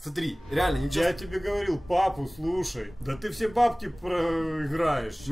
Смотри, реально, ничего... Я тебе говорил, папу, слушай. Да ты все бабки проиграешь.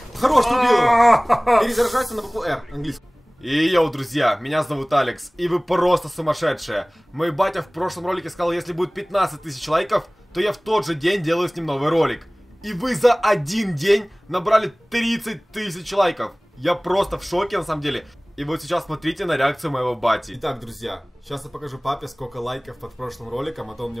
Хорош, убил его! Перезаряжайся на букву R, английский. И йоу, друзья, меня зовут Алекс, и вы просто сумасшедшие. Мой батя в прошлом ролике сказал, если будет 15 тысяч лайков, то я в тот же день делаю с ним новый ролик. И вы за один день набрали 30 тысяч лайков. Я просто в шоке, на самом деле. И вот сейчас смотрите на реакцию моего бати. Итак, друзья, сейчас я покажу папе, сколько лайков под прошлым роликом, а то он мне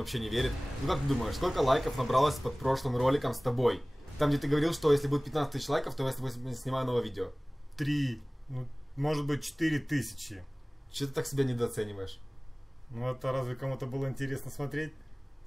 вообще не верит. Ну как ты думаешь, сколько лайков набралось под прошлым роликом с тобой? Там, где ты говорил, что если будет 15 тысяч лайков, то я с тобой снимаю новое видео. Три, ну, может быть, четыре тысячи. Че ты так себя недооцениваешь? Ну это разве кому-то было интересно смотреть?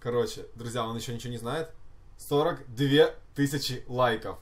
Короче, друзья, он еще ничего не знает. 42 тысячи лайков.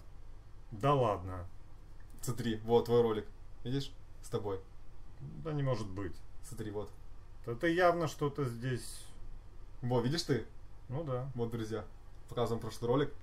Да ладно. Смотри, вот твой ролик. Видишь? С тобой. Да не может быть. Смотри, вот. Это явно что-то здесь... Во, видишь ты? Ну да. Вот, друзья. Показываем прошлый ролик.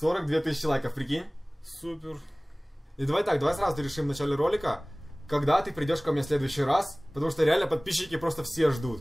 42 тысячи лайков, прикинь? Супер. И давай так, давай сразу решим в начале ролика, когда ты придешь ко мне в следующий раз, потому что реально подписчики просто все ждут.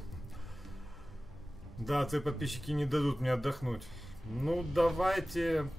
Да, твои подписчики не дадут мне отдохнуть. Ну, давайте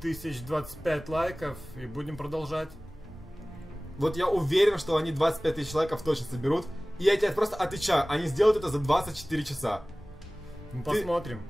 1025 лайков и будем продолжать. Вот я уверен, что они 25 тысяч лайков точно соберут. И я тебе просто отвечаю, они сделают это за 24 часа. Ну, Ты- посмотрим.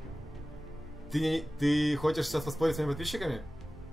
Ты, не- ты хочешь сейчас поспорить с моими подписчиками?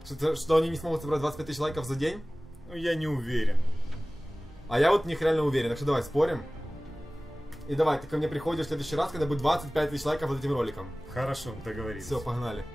Что, что они не смогут собрать 25 тысяч лайков за день? Ну, я не уверен. А я вот в них реально уверен, так что давай спорим. И давай, ты ко мне приходишь в следующий раз, когда будет 25 тысяч лайков под этим роликом. Хорошо, договорились. Все, погнали.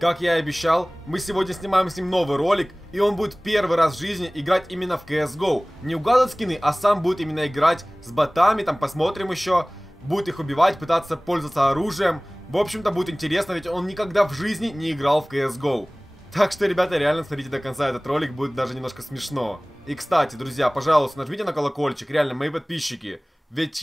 Как я и обещал, мы сегодня снимаем с ним новый ролик, и он будет первый раз в жизни играть именно в CSGO. Не угадывать скины, а сам будет именно играть с ботами, там посмотрим еще. Будет их убивать, пытаться пользоваться оружием. В общем-то будет интересно, ведь он никогда в жизни не играл в CSGO. Так что, ребята, реально смотрите до конца этот ролик, будет даже немножко смешно. И, кстати, друзья, пожалуйста, нажмите на колокольчик, реально, мои подписчики. Ведь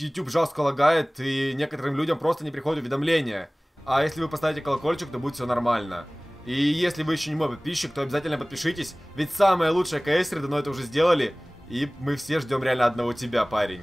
YouTube жестко лагает, и некоторым людям просто не приходят уведомления. А если вы поставите колокольчик, то будет все нормально. И если вы еще не мой подписчик, то обязательно подпишитесь, ведь самые лучшие КСеры давно это уже сделали, и мы все ждем реально одного тебя, парень.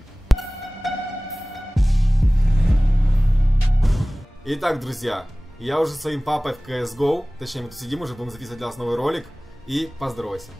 Итак, друзья, я уже своим папой в CSGO, точнее мы тут сидим уже, будем записывать для вас новый ролик. И поздоровайся.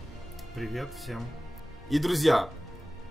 Привет всем. И, друзья,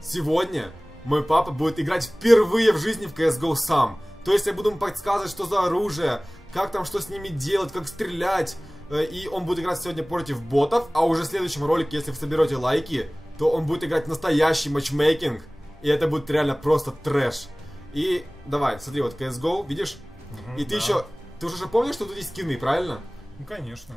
сегодня мой папа будет играть впервые в жизни в CSGO сам. То есть я буду ему подсказывать, что за оружие, как там, что с ними делать, как стрелять. Э, И он будет играть сегодня против ботов, а уже в следующем ролике, если вы соберете лайки, то он будет играть настоящий матчмейкинг. И это будет реально просто трэш. И давай, смотри, вот CSGO, видишь? Мгм, И ты да. еще... Ты уже же помнишь, что тут есть скины, правильно? Ну, конечно.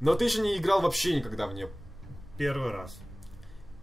Но ты еще не играл вообще никогда в нее. Первый раз.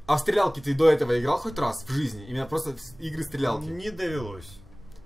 А в стрелялки ты до этого играл хоть раз в жизни? Именно просто игры стрелялки? Не довелось.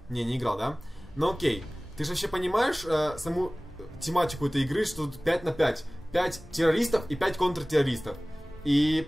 Не, не играл, да? Ну окей. Ты же вообще понимаешь э, саму тематику этой игры, что тут 5 на 5. 5 террористов и 5 контртеррористов. И,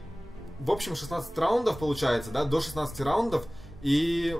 в общем, 16 раундов получается, да? До 16 раундов. И,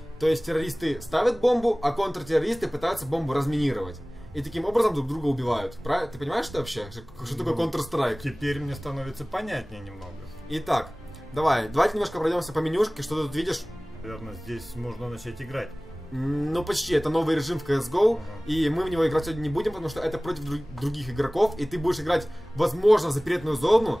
то есть, террористы ставят бомбу, а контртеррористы пытаются бомбу разминировать. И таким образом друг друга убивают. Правильно? Ты понимаешь, что вообще? Что, что такое Ну, Counter-Strike? Теперь мне становится понятнее немного. Итак, давай, давайте немножко пройдемся по менюшке, что ты тут видишь. Наверное, здесь можно начать играть. Ну, почти, это новый режим в CSGO, и мы в него играть сегодня не будем, потому что это против друг- других игроков, и ты будешь играть, возможно, в запретную зону.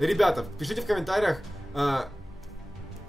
Ребята, пишите в комментариях, э,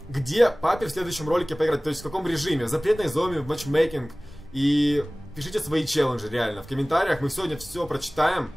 где папе в следующем ролике поиграть, то есть в каком режиме, в запретной зоне, в матчмейкинг, и пишите свои челленджи, реально, в комментариях, мы сегодня все прочитаем,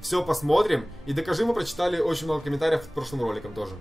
все посмотрим, и докажи, мы прочитали очень много комментариев под прошлым роликом тоже.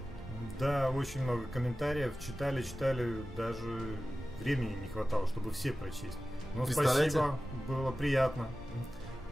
Да, очень много комментариев. Читали, читали, даже времени не хватало, чтобы все прочесть. Но спасибо, было приятно.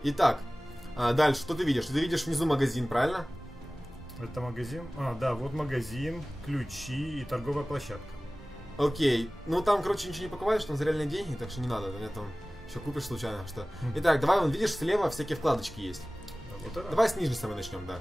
Итак, а, дальше, что ты видишь? Ты видишь внизу магазин, правильно? Это магазин? А, да, вот магазин, ключи и торговая площадка. Окей. Ну там, короче, ничего не покупаешь, там за реальные деньги, так что не надо. Ты там еще купишь случайно что. Итак, давай, вон, видишь, слева всякие вкладочки есть. Да, вот это? Давай с нижней самой начнем, да.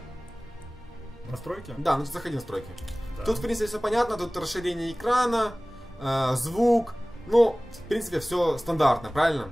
Настройки? Да, ну заходи в настройки. Да. Тут, в принципе, все понятно, тут расширение экрана, э, звук. Ну, в принципе, все стандартно, правильно?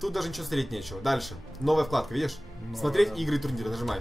Тут даже ничего смотреть нечего. Дальше. Новая вкладка, видишь? Новая. Смотреть игры и турниры, нажимай.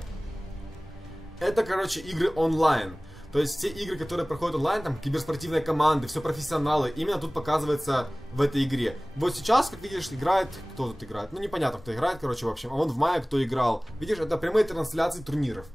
Это, короче, игры онлайн. То есть все игры, которые проходят онлайн, там киберспортивные команды, все профессионалы, именно тут показывается в этой игре. Вот сейчас, как видишь, играет, кто тут играет? Ну непонятно, кто играет, короче, в общем. А вон в мае кто играл. Видишь, это прямые трансляции турниров.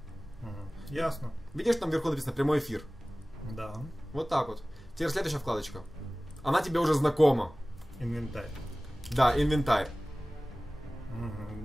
Ясно. Видишь, там вверху написано прямой эфир. Да. Вот так вот. Теперь следующая вкладочка. Она тебе уже знакома. Инвентарь. Да, инвентарь.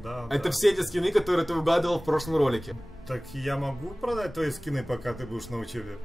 Да, Это да. все эти скины, которые ты угадывал в прошлом ролике. Так я могу продать твои скины, пока ты будешь на учебе?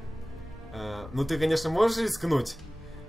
Э, ну, ты, конечно, можешь рискнуть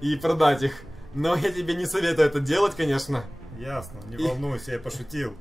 и продать их, но я тебе не советую это делать, конечно. Ясно, не И- волнуйся, я пошутил.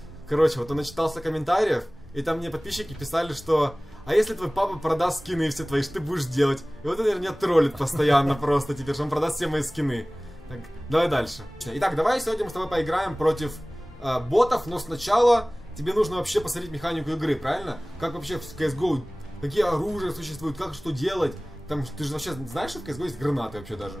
Короче, вот он начитался комментариев, и там мне подписчики писали, что «А если твой папа продаст скины все твои, что ты будешь делать?» И вот это меня троллит постоянно просто теперь, что он продаст все мои скины. Так, давай дальше. Итак, давай сегодня мы с тобой поиграем против э, ботов, но сначала тебе нужно вообще посмотреть механику игры, правильно? Как вообще в CSGO, какие оружия существуют, как что делать. Там, ты же вообще знаешь, что в CSGO есть гранаты вообще даже?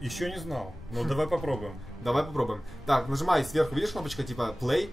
Еще не знал. Ну давай попробуем. Давай попробуем. Так, нажимай сверху, видишь кнопочка типа play?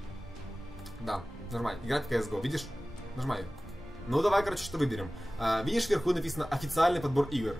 Да, нажимай. Играть в CSGO, видишь? Нажимай. Ну давай, короче, что выберем. А, видишь, вверху написано официальный подбор игр.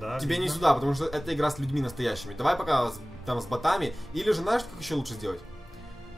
Да. Тебе не видно. сюда, потому что это игра с людьми настоящими. Давай пока с- там с ботами. Или же знаешь, как еще лучше сделать?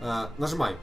А, нажимай.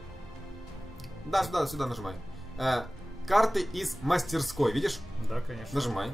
Да, сюда, сюда нажимай. А, карты из мастерской, видишь? Да, конечно. Нажимай.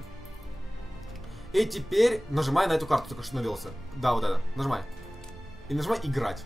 И теперь нажимай на эту карту, только что навелся. Да, вот это. Нажимай. И нажимай играть.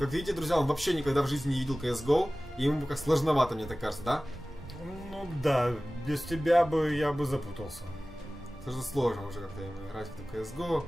Как видите, друзья, он вообще никогда в жизни не видел CSGO, и ему как сложновато, мне так кажется, да? Ну да, без тебя бы я бы запутался. Это же сложно уже как-то играть в CSGO.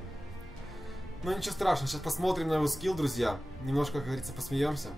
Но ничего страшного, сейчас посмотрим на его скилл, друзья. Немножко, как говорится, посмеемся.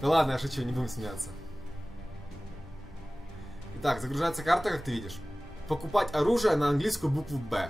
Да ладно, я шучу, не будем смеяться. Итак, загружается карта, как ты видишь. Покупать оружие на английскую букву Б.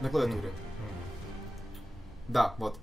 На клавиатуре. Да, вот.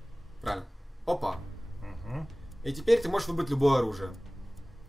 Правильно. Опа. Мгм. И теперь ты можешь выбрать любое оружие.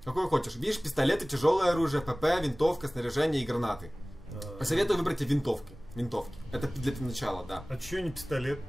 Какое хочешь. Видишь, пистолеты, тяжелое оружие, ПП, винтовка, снаряжение и гранаты. Э, Посоветую выбрать винтовки. Винтовки. Это для начала, да. А чё не пистолет?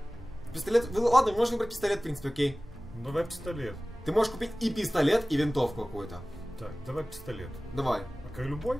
Пистолет... ладно, можешь выбрать пистолет, в принципе, окей. Ну, Давай пистолет. Ты можешь купить и пистолет, и винтовку какую-то. Так, давай пистолет. Давай. А как любой?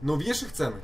Ну, видишь их цены?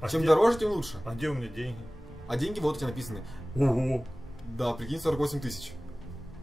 А Чем где- дороже, тем лучше. А где у меня деньги? А деньги вот у тебя написаны. Ого. Да, прикинь, 48 тысяч.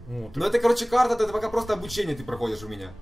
О, ты- Но это, короче, карта, это пока просто обучение ты проходишь у меня.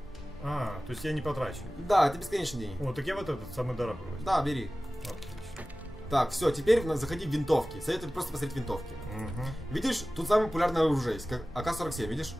А, то есть я не потрачу. Да, это бесконечные деньги. О, так я вот этот самый дорогой возьму. Да, бери. Отлично. Так, все, теперь на- заходи в винтовки. Советую просто посмотреть винтовки. Мгм. Видишь, тут самое популярное оружие есть, как АК-47, видишь?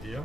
Где?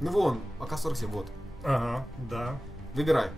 Ну вон, АК-47, вот. Ага, да. Выбирай.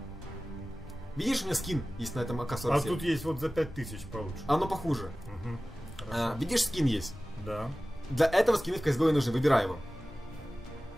Видишь, у меня скин есть на этом АК-47. А тут есть вот за 5000 получше. Оно похуже. Мгм. Хорошо. А, видишь, скин есть. Да. Для этого скины в CSGO и нужны. Выбирай его.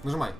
Нажимай.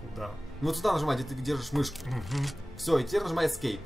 Куда? Ну вот сюда нажимай, где ты держишь мышку. Мгм. Все, и теперь нажимай Escape.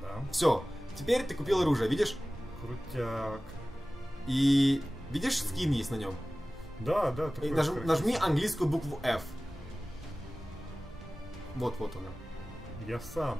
Да. Все. Теперь ты купил оружие, видишь? Крутяк. И видишь, скин есть на нем. Да, да. И наж- нажми английскую букву F. Вот, вот она. Я сам.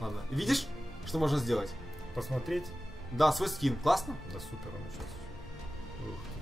Ладно. Видишь, что можно сделать? Посмотреть? Да, свой скин. Классно? Да супер он сейчас.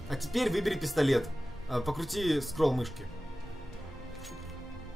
А теперь выбери пистолет. А, Покрути скролл мышки.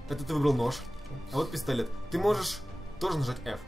Это ты выбрал нож. А вот пистолет. Ты можешь тоже нажать F.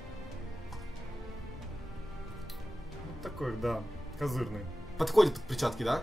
Вот такой, да. Козырный. Подходит к перчатке, да?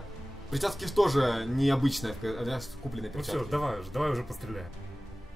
Перчатки ж тоже необычные, а купленные Ну перчатки. все, давай уже, давай уже постреляем.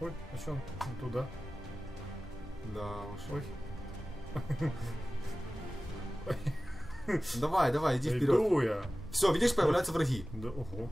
Ой, а что он Ну, туда? Да уж. Ой. Давай, давай, иди вперед. Иду я. Все, видишь, появляются враги. Да, ого.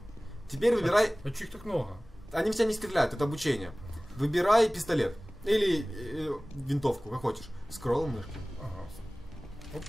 Теперь выбирай. А чё их так много? Они в тебя не стреляют, это обучение. Выбирай пистолет. Или э, винтовку, как хочешь. Скролл мышки. Ага.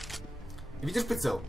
Видишь прицел?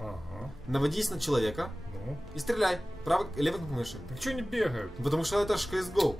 Ага. Наводись на человека Ну. и стреляй. Правой, левой кнопкой мыши. Так что они бегают? Потому что это ж CSGO.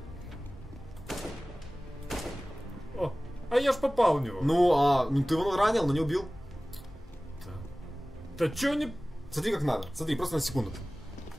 О, а я ж попал в него. Ну, а ну ты его ранил, но не убил. Да чё они... Смотри, как надо. Смотри, просто на секунду.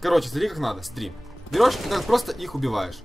Короче, смотри, как надо. Смотри. Берешь и так просто их убиваешь.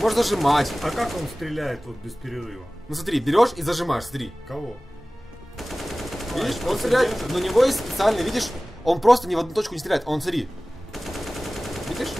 Можешь зажимать. А как он стреляет вот без перерыва? Ну смотри, берешь и зажимаешь, смотри. Кого? Видишь, А, он стреляет, но у него есть специальный, видишь, он просто ни в одну точку не стреляет, он смотри. Видишь?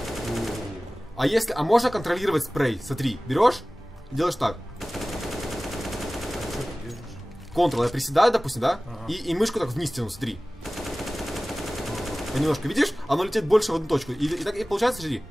А если, а можно контролировать спрей, смотри, берешь, делаешь так. Ctrl, я приседаю, допустим, да? Ага. И, и мышку так вниз тяну, смотри. Немножко, видишь? Оно летит больше в одну точку. И, и так и получается, смотри.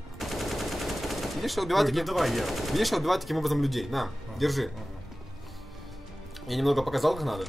Видишь, я убиваю Ой, таким... ну давай я. Видишь, я убиваю таким образом людей. На, Ага, держи. ага. Я немного показал, как надо.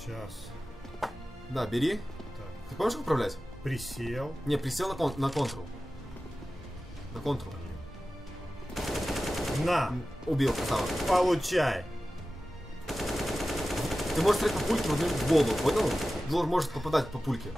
Сейчас. Да, бери. Так. Ты помнишь, как управлять? Присел. Не, присел на, кон на Ctrl. На Ctrl. На, Убил, красава. получай. Ты можешь стрелять по пульке в одну в голову, понял? Может попадать по пульке.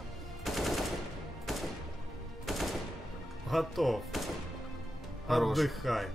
Готов. Хорош. Отдыхай.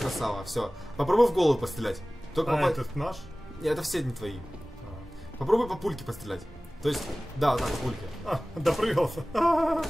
Красава, все. Попробуй в голову пострелять. Только А попа- этот наш? Не, это все не твои. А. Попробуй по пульке пострелять. То есть, да, вот так, по пульке. А, допрыгался.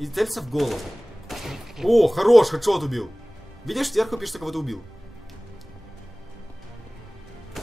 И целься в голову. О, хорош, хедшот убил. Видишь, сверху пишет, кого ты убил.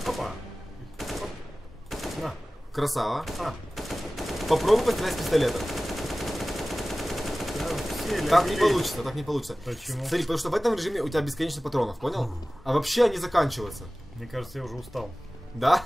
Опа. На. Красава. А, Попробуй пострелять с пистолета. Все Так не получится, так не получится. Почему? Смотри, потому что в этом режиме у тебя бесконечно патронов, понял? А вообще они заканчиваются. Мне кажется, я уже устал. Да?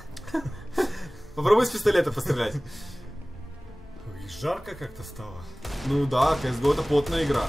Попробуй с пистолета пострелять. Ой, жарко как-то стало. Ну да, CSGO это потная игра.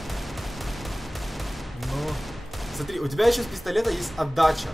Ну, Смотри, у тебя еще с пистолета есть отдача.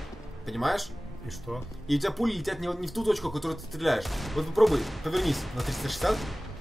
Понимаешь? и что? И у тебя пули летят не, не в ту точку, в которую ты стреляешь. Вот попробуй, повернись на 360.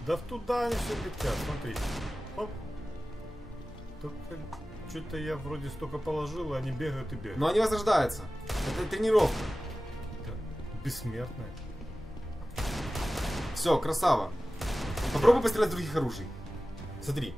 Да в туда они все летят, смотри. Только что-то я вроде столько положил, а они бегают и бегают. Но они возрождаются. Это тренировка. Это Бессмертные. Все, красава. Попробуй пострелять с других оружий. Смотри.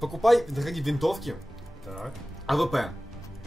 Покупай, находи винтовки, Так. AWP.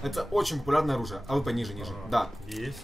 Это очень популярное оружие. AWP ниже, ниже. ага. Да. Есть.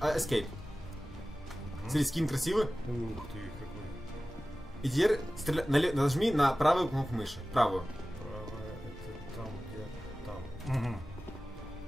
А, Escape. Смотри, скин красивый. Ух ты, какой. И теперь стреля... нажми на правую кнопку мыши. Правую. Угу.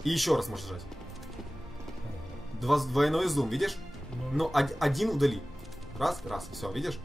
И еще раз можешь нажать. Два, двойной зум, видишь? Ну, од- один удали. Раз, раз, все, видишь?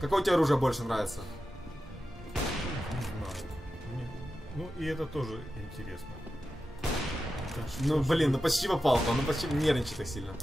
Какое тебе оружие больше нравится? Ну и это тоже интересно. Что Ну, блин, ну почти попал, он ну почти нервничай так сильно.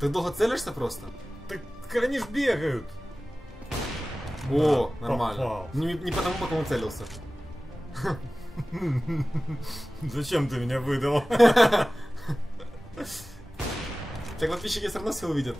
Ты долго целишься просто? Так они ж бегают. О, нормально. попал. Не, не потому, по кому целился. Зачем ты меня выдал? Так подписчики все равно все увидят.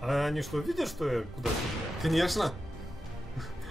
А они что, видят, что я куда стреляю? Конечно.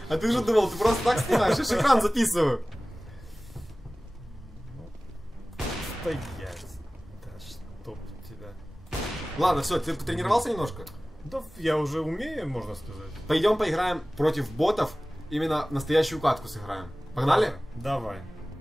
А ты же думал, ты просто так снимаешь, я же экран записываю. Стоять. Да чтоб тебя. Ладно, все, ты потренировался немножко? Да я уже умею, можно сказать. Пойдем поиграем против ботов, именно настоящую катку сыграем. Погнали? Давай.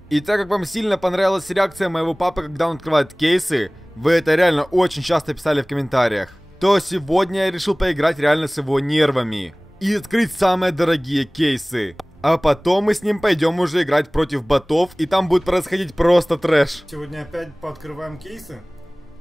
И так как вам сильно понравилась реакция моего папы, когда он открывает кейсы, вы это реально очень часто писали в комментариях, то сегодня я решил поиграть реально с его нервами и открыть самые дорогие кейсы. А потом мы с ним пойдем уже играть против ботов, и там будет происходить просто трэш. Сегодня опять пооткрываем кейсы.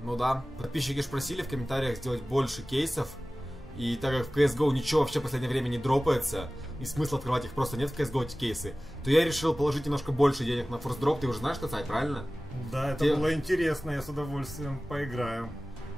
Ну да. Подписчики ж просили в комментариях сделать больше кейсов. И так как в CSGO ничего вообще в последнее время не дропается, и смысла открывать их просто нет в CSGO эти кейсы, то я решил положить немножко больше денег на Force Drop. Ты уже знаешь, что сайт, правильно? Да, это Те- было интересно, я с удовольствием поиграю.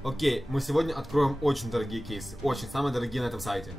Окей, мы сегодня откроем очень дорогие кейсы. Очень, самые дорогие на этом сайте.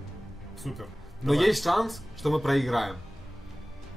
Супер. Но Давай. есть шанс, что мы проиграем.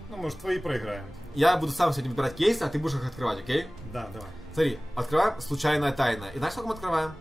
Ну, может, твои проиграем. Я буду сам сегодня выбирать кейсы, а ты будешь их открывать, окей? Да, давай. Смотри, открываем случайная тайна. И знаешь, сколько мы открываем?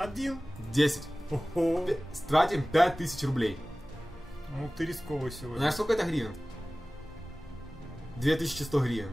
Один. 10. Хо-хо. Тратим 5000 рублей. Ну, ты рисковый сегодня. Знаешь, сколько это гривен? 2100 гривен.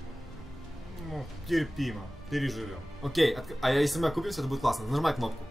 Ну, терпимо. Переживем. Окей, отк- а если мы окупимся, это будет классно. Нажимай кнопку.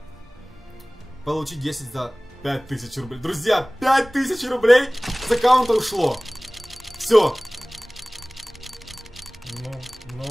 Получить 10 за 5000 рублей. Друзья, 5000 рублей с аккаунта ушло. Все, Ну, ну.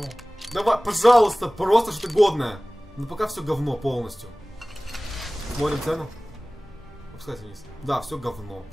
давай, пожалуйста, просто что-то годное. Ну пока все говно полностью. Смотрим цену. Опускайся вниз. Да, все говно.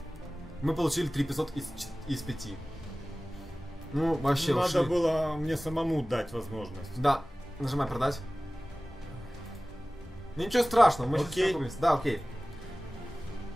Мы получили 3500 из, ч- из 5. Ну, вообще Надо ушли. было мне самому дать возможность. Да, нажимай продать. Ничего страшного, мы Окей. сейчас окупимся. Да, окей.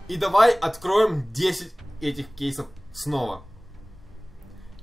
И давай откроем 10 этих кейсов снова.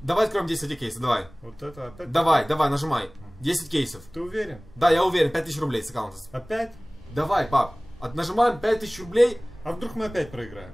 Давай откроем 10 кейсов, давай. Вот это опять? Давай, давай, нажимай. 10 кейсов. Ты уверен? Да, я уверен, 5000 рублей с аккаунта. Опять? Давай, пап. От нажимаем 5000 рублей, А вдруг мы опять проиграем?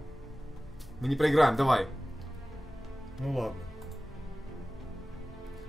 мы не проиграем, давай. Ну ладно.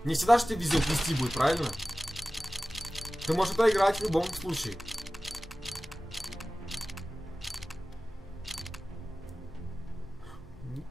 Не всегда же тебе везет вести будет, правильно? Ты можешь проиграть в любом случае.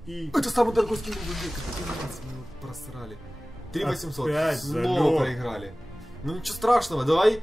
И Это самый дорогой скин в игре, мы его просрали. 3800. Опять Снова залёт. проиграли. Ну ничего страшного, давай.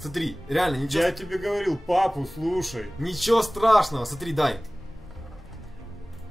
Смотри, реально, ничего, я тебе говорил, папу, слушай. ничего страшного, смотри, дай.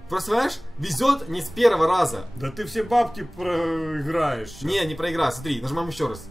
Просто, понимаешь, везет не с первого раза. Да ты все бабки проиграешь. щас. Не, не проиграй, смотри, нажимаем еще раз.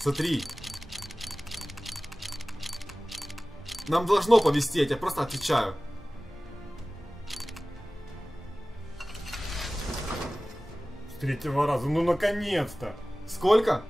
Смотри. Нам должно повезти, я тебе просто отвечаю. С третьего раза. Ну наконец-то. Сколько?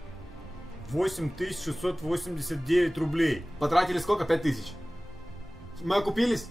8689 рублей. Потратили сколько? 5000. Мы окупились?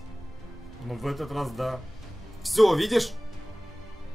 Ну в этот раз да. Все, видишь?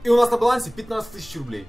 И у нас на балансе 15 тысяч рублей.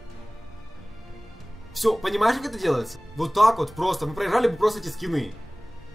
Все, понимаешь, как это делается? Вот так вот просто. Мы проиграли бы просто эти скины.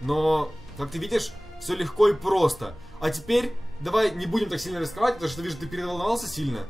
Но, как ты видишь, все легко и просто. А теперь давай не будем так сильно рисковать, потому что вижу, ты переволновался сильно.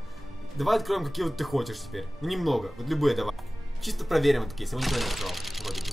Давай откроем, какие вот ты хочешь теперь. Ну, немного. Вот любые давай. Чисто проверим кейс. Я его никогда не открывал. Вроде бы.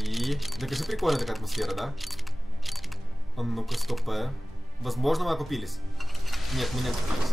И... Да, конечно, прикольная такая атмосфера, да? А ну-ка, стоп. э. Возможно, мы окупились. Нет, мы не окупились.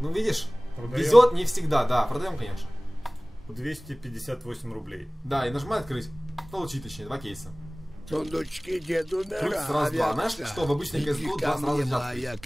Ну, видишь, Продаем везет не всегда, да, продаем, конечно. 258 рублей. Да, и нажимай открыть. Получи, точнее, два кейса. Сундучки деду Плюс раз два. Знаешь, нравятся. что в обычной CSGO два сразу моя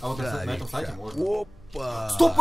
А вот на, этом сайте можно. Опа! Стоп!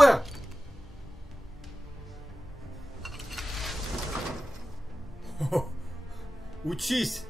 Учись!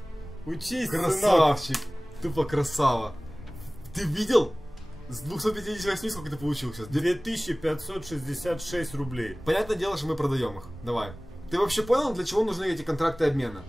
Учись, сынок! Красавчик! Тупо красава. Ты видел? С 258 сколько ты получил сейчас? 2566 рублей. Понятное дело, что мы продаем их. Давай. Ты вообще понял, для чего нужны эти контракты обмена?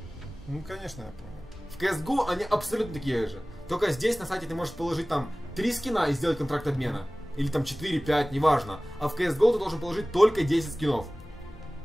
Ну, конечно, я понял. В CSGO они абсолютно такие же. Только здесь на сайте ты можешь положить там 3 скина и сделать контракт обмена. Или там 4, 5, неважно. А в CSGO ты должен положить только 10 скинов.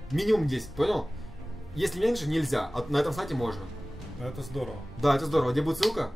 Минимум 10, понял? Если меньше, нельзя. А на этом сайте можно. Ну, Это здорово. Да, это здорово. Где будет ссылка?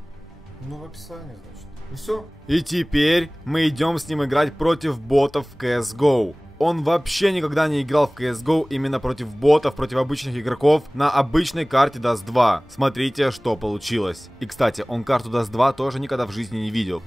Ну, в описании, значит. И все. И теперь мы идем с ним играть против ботов в CSGO. Он вообще никогда не играл в CSGO именно против ботов, против обычных игроков на обычной карте Dust 2. Смотрите, что получилось. И, кстати, он карту Dust 2 тоже никогда в жизни не видел.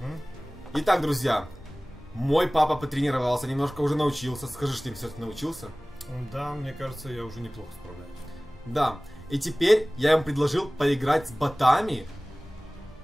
Итак, друзья. Мой папа потренировался, немножко уже научился. Скажи, что ты им все-таки научился? Да, мне кажется, я уже неплохо справляюсь. Да. И теперь я им предложил поиграть с ботами.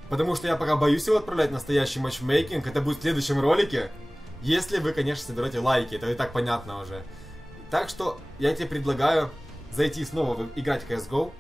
Потому что я пока боюсь его отправлять в настоящий матчмейкинг. Это будет в следующем ролике. Если вы, конечно, соберете лайки. Это и так понятно уже. Так что я тебе предлагаю зайти снова в- играть в CSGO.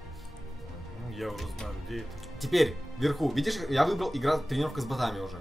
Ну, Я уже знаю, где это. Теперь, вверху, видишь, я выбрал игра тренировка с ботами уже.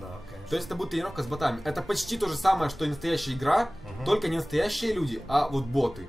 Да, конечно. То есть это будет тренировка с ботами. Это почти то же самое, что и настоящая игра, Мгм. только не настоящие люди, а вот боты.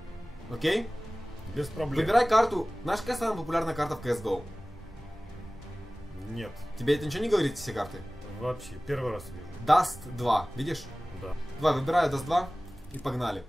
Окей? Без проблем. Выбирай карту. Наша какая самая популярная карта в CSGO? Нет, Тебе это ничего не говорит, все карты? вообще, первый раз вижу. Dust 2, видишь? Да. Давай, выбираю Dust 2 и погнали.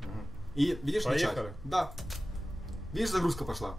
Мгм. И видишь начать? Поехали. Да. Видишь, загрузка пошла?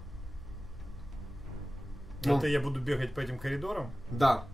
Ну. Это я буду бегать по этим коридорам? Да.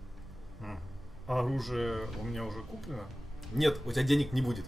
А оружие у меня уже куплено? Нет, у тебя денег не будет.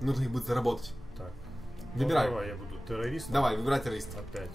Нужно их будет заработать. Так. Выбирай. Ну, давай, я буду террористом. Давай, выбирай террориста. Опять.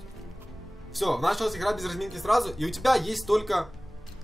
Все, началась игра без разминки сразу, и у тебя есть только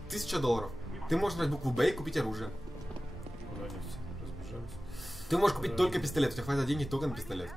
1000 долларов. Ты можешь брать букву Б и купить оружие. Ты можешь купить только пистолет, у тебя хватит денег только на пистолет.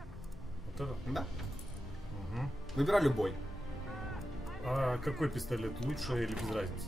Вот это? Да. Мгм. Выбирай любой. А какой пистолет лучше или без разницы?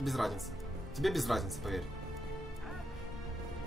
Без разницы. Тебе без разницы, поверь.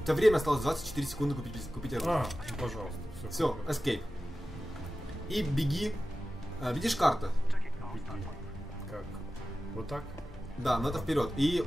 У тебя время осталось 24 секунды купить, купить оружие. А, ну, пожалуйста. Все. Все, escape. И беги. А, видишь карта? Как? Вот так? Да, но это вперед. И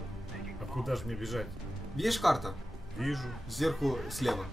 А куда же мне бежать? видишь карта? Вижу. Сверху слева.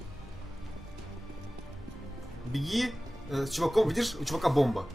Беги э, с чуваком, видишь, у чувака бомба.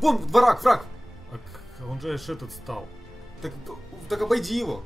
Вон, враг, враг! А он же аж этот стал. Так, так обойди его.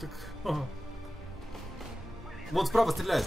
Так, ага. Вон справа стреляет.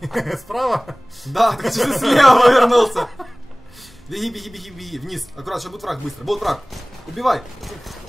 Справа? Да, ты слева повернулся. Беги, беги, беги, беги. Вниз. Аккуратно, сейчас будет враг быстро. Вот враг. Убивай.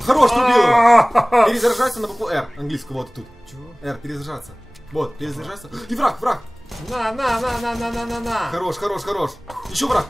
Хорош, ты убил его. Перезаряжайся на букву R. Английскую вот тут. Чего? R, перезаряжаться. Вот, перезаряжайся. И враг, враг. На, на, на, на, на, на, на, на. Хорош, хорош, хорош. Еще враг.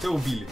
Тебя убили.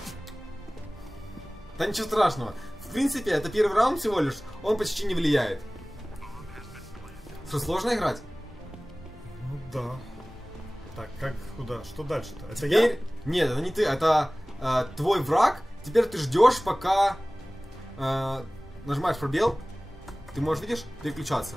Да ничего страшного. В принципе, это первый раунд всего лишь. Он почти не влияет. Что, сложно играть? Ну да. Так, как, куда? Что дальше-то? Это Теперь... Нет, это не ты, это э, твой враг. Теперь ты ждешь, пока э, нажимаешь пробел. Ты можешь, видишь, переключаться.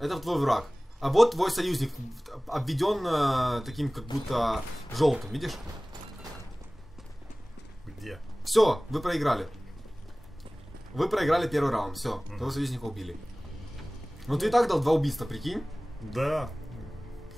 Это твой враг. А вот твой союзник обведен э, таким, как будто желтым, видишь? Где? Все, вы проиграли. Вы проиграли первый раунд, все. Мгм. Того союзника убили. Ну ты и так дал два убийства, прикинь. Да.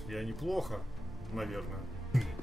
Я неплохо, наверное.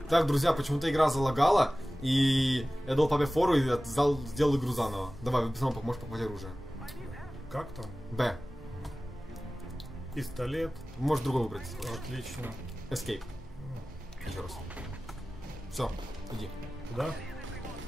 Так, друзья, почему-то игра залагала, и я дал папе фору и отдал- сделал игру заново. Давай, снова можешь покупать оружие. Как там? Б. Пистолет. Можешь другой выбрать. Отлично. Escape. Еще раз. Все, иди. Куда?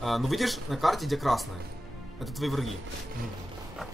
А, ну видишь на карте, где красное? Это твои враги. М.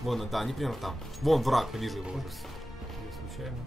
Вон, да, они примерно там. Вон враг, вижу его уже. Я случайно.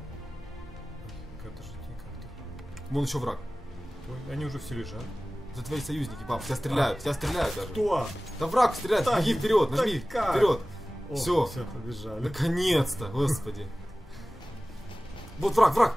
Как-то же не как-то. Вон еще враг. Ой, они уже все лежат. Это твои союзники, пап. Тебя стреляют, тебя стреляют даже. Кто? Да враг стреляет, Так, беги вперед, нажми так вперед. О, Всё. Все, побежали. Наконец-то, господи. Вот враг, враг.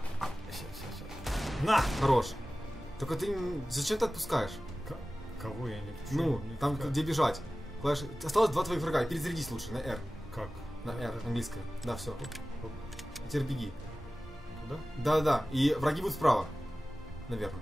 Щас, щас, щас. На! Хорош. Только ты зачем ты отпускаешь? К- Кого я не пущу? Ну, Не там пускаю. где бежать. Клавиш... Осталось два твоих врага. Перезарядись лучше на R. Как? На R, английская. Да, все. Оп. Теперь беги. Куда? Да-да. И враги будут справа. Наверное.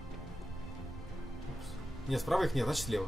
Нет, справа их нет, значит слева.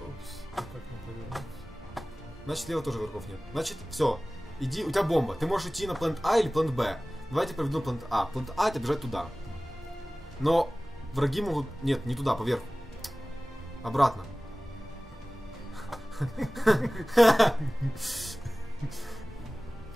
Мне повернуть? Значит слева тоже врагов нет. Значит, все. Иди, у тебя бомба. Ты можешь идти на планет А или планет Б. Давайте проведу планет А. Планет А это бежать туда. Но враги могут... Нет, не туда, поверху. Обратно.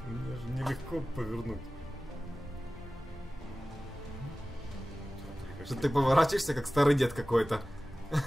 Мне же нелегко повернуть. Что ты поворачиваешься, как старый дед какой-то.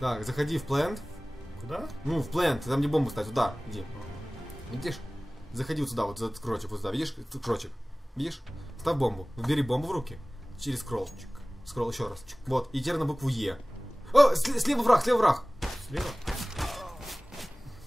Так, заходи в плент. Куда? Ну, в плент, там где бомбу ставить, туда, иди. Видишь? Заходи вот сюда, вот за этот крочек, вот сюда, видишь? Крочек. Видишь? Ставь бомбу. Бери бомбу в руки. Через скролл. Скролл еще раз. Вот, и теперь на букву Е. О, слева враг, слева враг. Слева?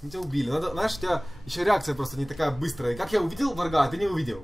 Ну, Тебя убили. Надо, знаешь, у тебя еще реакция просто не такая быстрая. Как я увидел врага, а ты не увидел.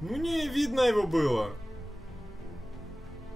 Ну не видно его было.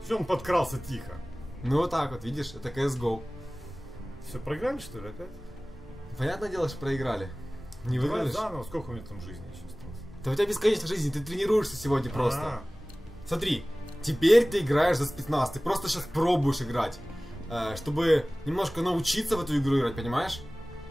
Все, он подкрался тихо. Ну вот так вот, видишь, это CSGO. Все, проиграли что ли опять? Понятное дело, что проиграли. Не Давай выиграешь? заново, сколько у меня там жизни еще осталось? Да у тебя бесконечная жизнь, ты тренируешься сегодня просто. А, Смотри, теперь ты играешь за спецназ, ты просто сейчас пробуешь играть, э, чтобы немножко научиться в эту игру играть, понимаешь?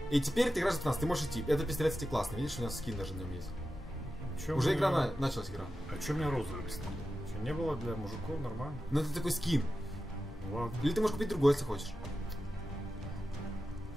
И теперь ты играешь за спецназ, ты можешь идти. Это пистолет, кстати, классный, видишь, у нас скин даже на нем есть. чё Уже мне- игра на- началась игра. А что у меня розовый пистолет? Не было для мужиков нормально? Но это такой скин. Ну Ладно. Или ты можешь купить другой, если хочешь.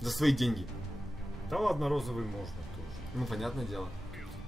За свои деньги. Да ладно, розовый можно тоже. Ну, понятное дело.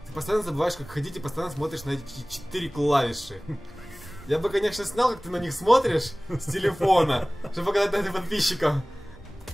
Ты постоянно забываешь, как ходить, и постоянно смотришь на эти четыре клавиши. Я бы, конечно, снял, как ты на них смотришь с телефона, чтобы показать это подписчикам.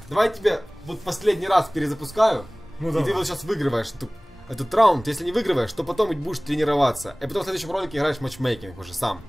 Давай я тебе вот последний раз перезапускаю, Ну и ты вот сейчас выигрываешь эту- этот раунд. Если не выигрываешь, то потом будешь тренироваться. И потом в следующем ролике играешь матчмейкинг уже сам.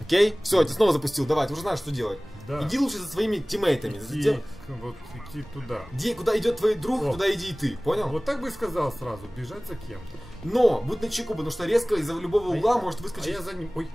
Окей? Все, я тебя снова запустил. Давай, ты уже знаешь, что делать. Да. Иди лучше за своими тиммейтами. За Идти, тем- вот идти туда. Где, куда идет твой друг, О. туда иди и ты. Понял? Вот так бы и сказал сразу, бежать за кем-то. Но будь на чеку, потому что резко из-за любого А угла я- может А выскочить. я за ним. Ой.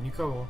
Никого.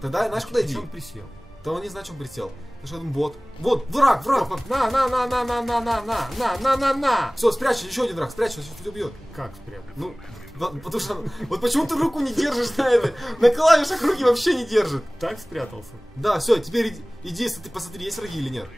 Тогда знаешь, куда иди? Он присел? Да он не знает, чем присел. Потому что он бот. Вот, враг, враг! На, на, на, на, на, на, на, на, на, на, на, на. Все, спрячь, еще один враг, спрячь, он сейчас тебя убьет. Как спрятать? Ну, потому что... Вот почему ты руку не держишь на это? На клавишах руки вообще не держит. Так спрятался. Да, все, теперь иди, иди, если ты посмотри, есть враги или нет.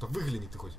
Так выгляни ты хоть.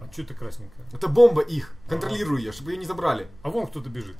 А что ты красненькая? Это бомба их. Контролируй ее, чтобы ее не забрали. А вон кто-то бежит.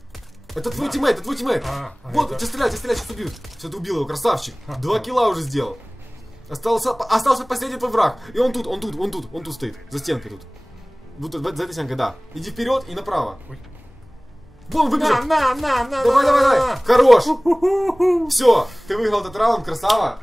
Это твой тиммейт, это твой тиммейт. А, а Вот, это- тебя стреляют, тебя стреляют, сейчас убьют. Все, ты убил его, красавчик. Два килла уже сделал. Остался, остался последний твой враг. И он тут, он тут, он тут, он тут стоит. За стенкой тут. Вот за этой стенкой, да. Иди вперед и направо. Ой. Вон, выбежал. На, на, на, на, Давай, на, давай, на, давай. на. Хорош. Все, ты выиграл этот раунд, красава.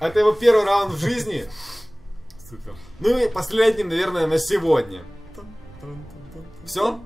Это его первый раунд в жизни. Супер. Ну и последний, наверное, на сегодня. Всё?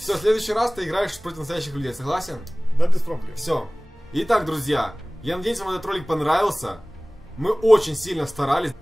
Все, в следующий раз ты играешь против настоящих людей, согласен? Да, без проблем. Все. Итак, друзья, я надеюсь, вам этот ролик понравился. Мы очень сильно старались,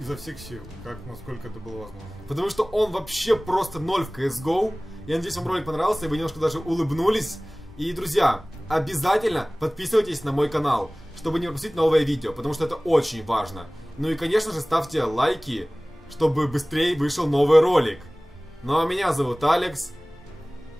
Изо всех сил, как насколько это было возможно. потому что он вообще просто ноль в CSGO. Я надеюсь, вам ролик понравился, и вы немножко даже улыбнулись. И, друзья, обязательно подписывайтесь на мой канал, чтобы не пропустить новое видео, потому что это очень важно. Ну и, конечно же, ставьте лайки, чтобы быстрее вышел новый ролик. Ну а меня зовут Алекс.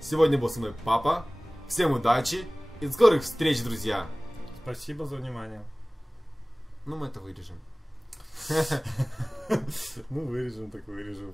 Сегодня был со мной папа. Всем удачи и до скорых встреч, друзья. Спасибо за внимание. Ну, мы это вырежем. Ну, вырежем, так вырежем.